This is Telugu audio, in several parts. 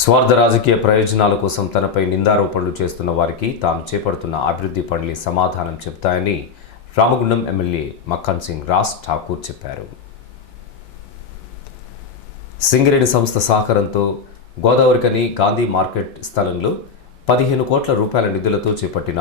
స్వార్థ రాజకీయ ప్రయోజనాల కోసం తనపై నిందారోపణలు చేస్తున్న వారికి తాను చేపడుతున్న అభివృద్ధి పనులు సమాధానం చెప్తాయని రామగుండం ఎమ్మెల్యే మక్కన్ సింగ్ రాజ్ ఠాకూర్ చెప్పారు. సింగరేణి సంస్థ సహకారంతో గోదావరికని గాంధీ మార్కెట్ స్థలంలో పదిహేను కోట్ల రూపాయల నిధులతో చేపట్టిన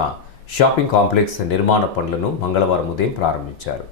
షాపింగ్ కాంప్లెక్స్ నిర్మాణ పనులను మంగళవారం ఉదయం ప్రారంభించారు.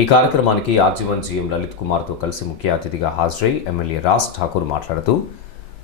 ఈ కార్యక్రమానికి ఆర్జీవన్ జీఎం లలిత్ కుమార్తో కలిసి ముఖ్య అతిథిగా హాజరై ఎమ్మెల్యే రాజ్ ఠాకూర్ మాట్లాడుతూ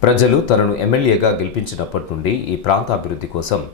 ప్రజలు తనను ఎమ్మెల్యేగా గెలిపించినప్పటి నుండి ఈ ప్రాంత అభివృద్ధి కోసం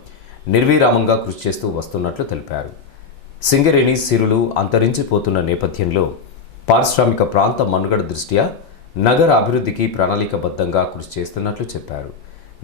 నిర్విరామంగా కృషి చేస్తూ వస్తున్నట్లు తెలిపారు. సింగరేణి సిరులు అంతరించిపోతున్న నేపథ్యంలో పారిశ్రామిక ప్రాంత మనుగడ దృష్ట్యా నగర అభివృద్ధికి ప్రణాళికబద్ధంగా కృషి చేస్తున్నట్లు చెప్పారు.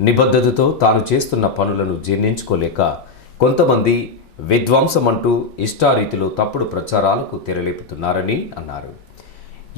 నిబద్ధతతో తాను చేస్తున్న పనులను జీర్ణించుకోలేక కొంతమంది విధ్వంసమంటూ ఇష్టారీతిలో తప్పుడు ప్రచారాలకు తెరలేపుతున్నారని అన్నారు.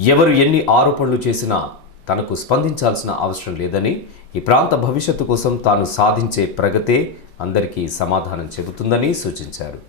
ఎవరు ఎన్ని ఆరోపణలు చేసినా తనకు స్పందించాల్సిన అవసరం లేదని ఈ ప్రాంత భవిష్యత్తు కోసం తాను సాధించే ప్రగతే అందరికీ సమాధానం చెబుతుందని సూచించారు.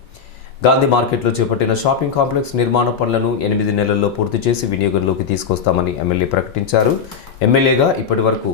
గాంధీ మార్కెట్లో చేపట్టిన షాపింగ్ కాంప్లెక్స్ నిర్మాణ పనులను ఎనిమిది నెలల్లో పూర్తి చేసి వినియోగంలోకి తీసుకొస్తామని ఎమ్మెల్యే ప్రకటించారు. ఎమ్మెల్యేగా ఇప్పటి వరకు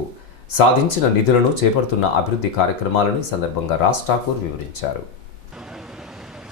సాధించిన నిధులను చేపడుతున్న అభివృద్ధి కార్యక్రమాలను ఈ సందర్భంగా రాజ్ ఠాకూర్ వివరించారు.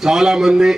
చాలామంది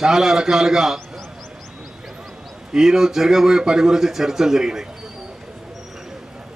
చాలా రకాలుగా ఈరోజు జరగబోయే పని గురించి చర్చలు జరిగినాయి.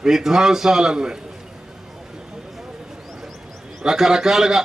విధ్వంసాలను రకరకాలుగా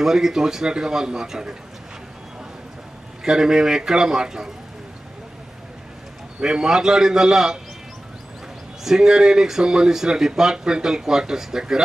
ఎవరికి తోచినట్టుగా వాళ్ళు మాట్లాడారు. కానీ మేము ఎక్కడ మాట్లాడము. మేము మాట్లాడిందల్లా సింగరేణికి సంబంధించిన డిపార్ట్మెంటల్ క్వార్టర్స్ దగ్గర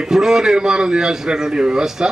ఎప్పుడో నిర్మాణం చేయాల్సినటువంటి వ్యవస్థ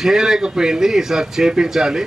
చేయలేకపోయింది. ఈసారి చేపించాలి.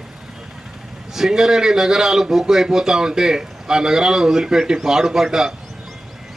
సింగరేణి నగరాలు బొగ్గు అయిపోతూ ఉంటే ఆ నగరాలను వదిలిపెట్టి పాడుపడ్డ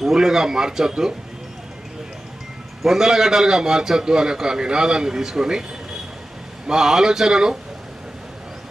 ఊర్లుగా మార్చొద్దు పొందలగడ్డలుగా మార్చొద్దు అనే ఒక నినాదాన్ని తీసుకొని మా ఆలోచనను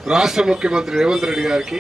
రాష్ట్ర ముఖ్యమంత్రి రేవంత్ రెడ్డి గారికి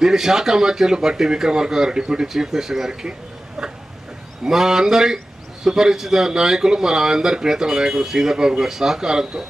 దీని శాఖ మంత్రులు బట్టి విక్రమార్క గారు డిప్యూటీ చీఫ్ మినిస్టర్ గారికి మా అందరి సుపరిచిత నాయకులు మన అందరి ప్రియతమ నాయకులు సీతాబాబు గారి సహకారంతో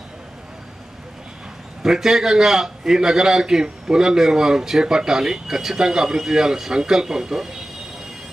ప్రత్యేకంగా ఈ నగరానికి పునర్నిర్మాణం చేపట్టాలి. ఖచ్చితంగా అభివృద్ధి చేయాలనే సంకల్పంతో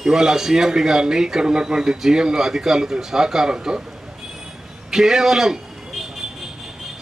ఇవాళ సీఎండి గారిని ఇక్కడ ఉన్నటువంటి జీఎంలు అధికారులతో సహకారంతో కేవలం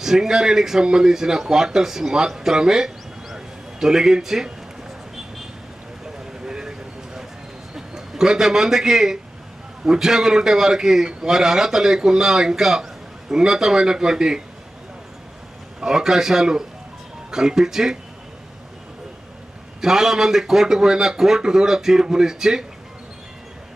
సింగరేణికి సంబంధించిన క్వార్టర్స్ మాత్రమే తొలగించి కొంతమందికి ఉద్యోగులు ఉంటే వారికి వారి అర్హత లేకున్నా ఇంకా ఉన్నతమైనటువంటి అవకాశాలు కల్పించి చాలామంది కోర్టు కోర్టుకు పోయినా కోర్టు కూడా తీర్పునిచ్చి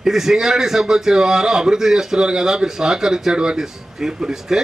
ఇది సింగారెడ్డికి సంబంధించిన వారు అభివృద్ధి చేస్తున్నారు కదా మీరు సహకరించేటువంటి తీర్పునిస్తే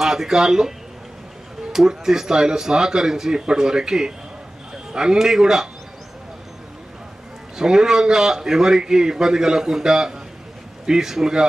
ఆ అధికారులు పూర్తి స్థాయిలో సహకరించి ఇప్పటి వరకు అన్నీ కూడా సమూలంగా ఎవరికి ఇబ్బంది కలగకుండా పీస్ఫుల్గా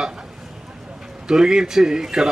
తొలగించి ఇక్కడ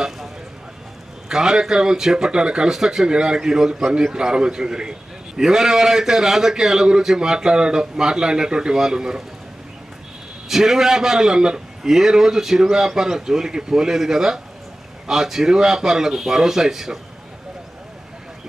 కార్యక్రమం చేపట్టడానికి కన్స్ట్రక్షన్ చేయడానికి ఈరోజు పని ప్రారంభించడం జరిగింది. ఎవరెవరైతే రాజకీయాల గురించి మాట్లాడడం మాట్లాడినటువంటి వాళ్ళు ఉన్నారు చిరు వ్యాపారులు అన్నారు ఏ రోజు చిరు వ్యాపార జోలికి పోలేదు కదా ఆ చిరు వ్యాపారులకు భరోసా ఇచ్చినాం.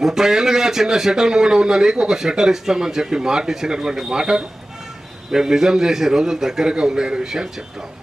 ముప్పై ఏళ్ళుగా చిన్న షటర్ మూడ ఉన్న నీకు ఒక షటర్ ఇస్తామని చెప్పి మాట ఇచ్చినటువంటి మాటను మేము నిజం చేసే రోజులు దగ్గరగా ఉన్నాయనే విషయాలు చెప్తాం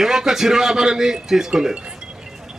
ఏ ఒక్క చిరు వ్యాపారాన్ని తీసుకోలేదు.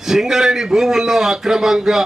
సింగరేణి భూముల్లో అక్రమంగా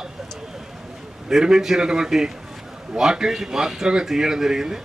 నిర్మించినటువంటి వాటిని మాత్రమే తీయడం జరిగింది.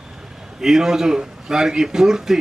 ఈరోజు దానికి పూర్తి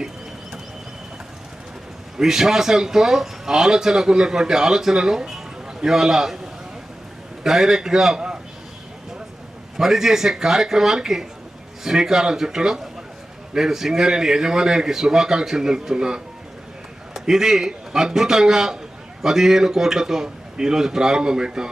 విశ్వాసంతో ఆలోచనకు ఉన్నటువంటి ఆలోచనను ఇవాళ డైరెక్ట్గా పనిచేసే కార్యక్రమానికి శ్రీకారం చుట్టడం నేను సింగరేణి యజమానికి శుభాకాంక్షలు తెలుపుతున్నా. ఇది అద్భుతంగా పదిహేను కోట్లతో ఈరోజు ప్రారంభమవుతాం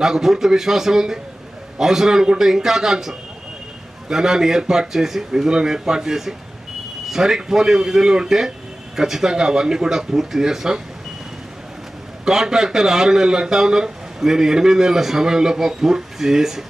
నాకు పూర్తి విశ్వాసం ఉంది. అవసరం అనుకుంటే ఇంకా కాంచం. ధనాన్ని ఏర్పాటు చేసి నిధులను ఏర్పాటు చేసి సరిపోని విధులు ఉంటే ఖచ్చితంగా అవన్నీ కూడా పూర్తి చేస్తాం. కాంట్రాక్టర్ ఆరు నెలలు అంటా ఉన్నారు. నేను ఎనిమిది నెలల సమయంలో పూర్తి చేసి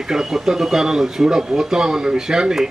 ఇక్కడ కొత్త దుకాణాలు చూడబోతామన్న విషయాన్ని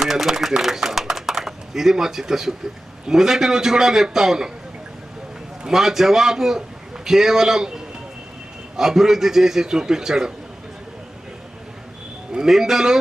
మీ అందరికీ తెలియజేస్తా ఇది మా చిత్తశుద్ధి. మొదటి నుంచి కూడా చెప్తా ఉన్నాం. మా జవాబు కేవలం అభివృద్ధి చేసి చూపించడం. నిందలు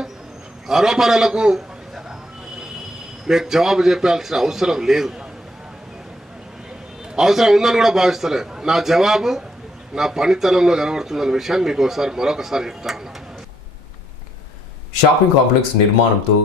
ఆరోపణలకు మీకు జవాబు చెప్పాల్సిన అవసరం లేదు. అవసరం ఉందని కూడా భావిస్తలేదు నా జవాబు నా పనితనంలో కనబడుతుందన్న విషయాన్ని మీకు ఒకసారి మరొకసారి చెప్తా ఉన్నా. షాపింగ్ కాంప్లెక్స్ నిర్మాణంతో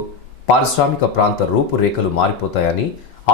పారిశ్రామిక ప్రాంత రూపురేఖలు మారిపోతాయని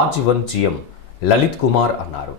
R G one GM Lalit Kumar అన్నారు.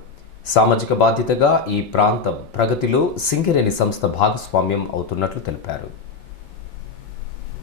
సామాజిక బాధ్యతగా ఈ ప్రాంతం ప్రగతిలో సింగరేణి సంస్థ భాగస్వామ్యం అవుతున్నట్లు తెలిపారు.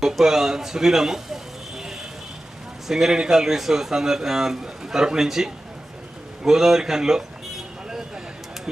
గొప్ప సుధీరము. సింగరేణి కాలరీస్ తరపు నుంచి గోదావరి ఖన్లో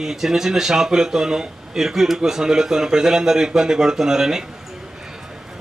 ఈ చిన్న చిన్న షాపులతోనూ ఇరుకు ఇరుకు సందులతోనూ ప్రజలందరూ ఇబ్బంది పడుతున్నారని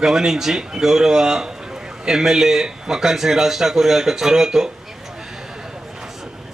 గమనించి గౌరవ ఎమ్మెల్యే మక్కాన్ సింగ్ రాజ్ ఠాకూర్ గారి చొరవతో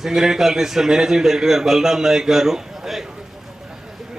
సింగరేణి కాలనీస్ మేనేజింగ్ డైరెక్టర్ గారు బలరాం నాయక్ గారు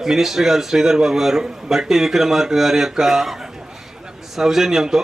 మినిస్టర్ గారు శ్రీధర్ బాబు గారు బట్టి విక్రమార్క గారి యొక్క సౌజన్యంతో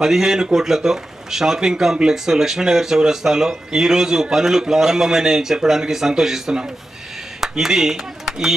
పదిహేను కోట్లతో షాపింగ్ కాంప్లెక్స్ లక్ష్మీనగర్ చౌరస్తాలో ఈరోజు పనులు ప్రారంభమైనాయని చెప్పడానికి సంతోషిస్తున్నాం. ఇది ఈ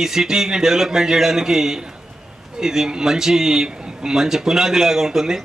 ఈ సిటీని డెవలప్మెంట్ చేయడానికి ఇది మంచి మంచి పునాదిలాగా ఉంటుంది.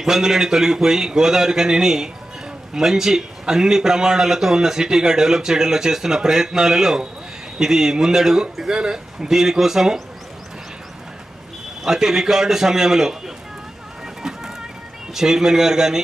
ఇబ్బందులని తొలగిపోయి గోదావరి కనిని మంచి అన్ని ప్రమాణాలతో ఉన్న సిటీగా డెవలప్ చేయడంలో చేస్తున్న ప్రయత్నాలలో ఇది ముందడుగు. దీనికోసము అతి రికార్డు సమయంలో చైర్మన్ గారు కానీ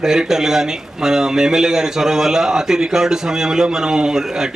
డైరెక్టర్లు కానీ మన ఎమ్మెల్యే గారి చొరవ వల్ల అతి రికార్డు సమయంలో మనము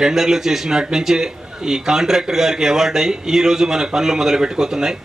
టెండర్లు చేసినట్టు నుంచే ఈ కాంట్రాక్టర్ గారికి అవార్డు అయ్యి ఈ రోజు మన పనులు మొదలు పెట్టుకుతున్నాయి.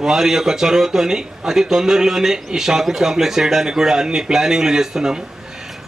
వారి యొక్క చొరవతోని అతి తొందరలోనే ఈ షాపింగ్ కాంప్లెక్స్ చేయడానికి కూడా అన్ని ప్లానింగ్లు చేస్తున్నాము.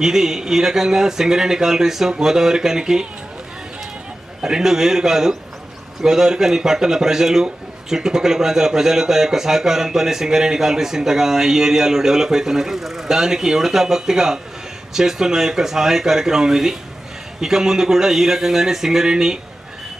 ఇది ఈ రకంగా సింగరేణి కాలరీస్ గోదావరి కనికి రెండు వేరు కాదు. గోదావరి కని పట్టణ ప్రజలు చుట్టుపక్కల ప్రాంతాల ప్రజలతో యొక్క సహకారంతోనే సింగరేణి కాలరీస్ ఇంతగా ఈ ఏరియాలో డెవలప్ అవుతున్నది. దానికి ఉడతా భక్తిగా చేస్తున్న యొక్క సహాయ కార్యక్రమం ఇది. ఇక ముందు కూడా ఈ రకంగానే సింగరేణి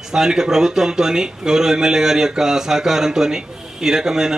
స్థానిక ప్రభుత్వంతో గౌరవ ఎమ్మెల్యే గారి యొక్క సహకారంతో ఈ రకమైన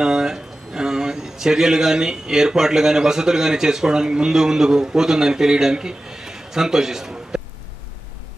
చర్యలు కానీ ఏర్పాట్లు కానీ వసతులు కానీ చేసుకోవడానికి ముందు ముందుకు పోతుందని తెలియడానికి సంతోషిస్తుంది.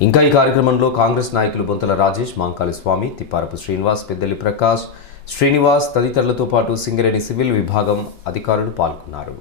ఇంకా ఈ కార్యక్రమంలో కాంగ్రెస్ నాయకులు బొంతల రాజేష్ మాంకాళి స్వామి తిప్పారపు శ్రీనివాస్ పెద్దలి ప్రకాష్ శ్రీనివాస్ తదితరులతో పాటు సింగరేణి సివిల్ విభాగం అధికారులు పాల్గొన్నారు.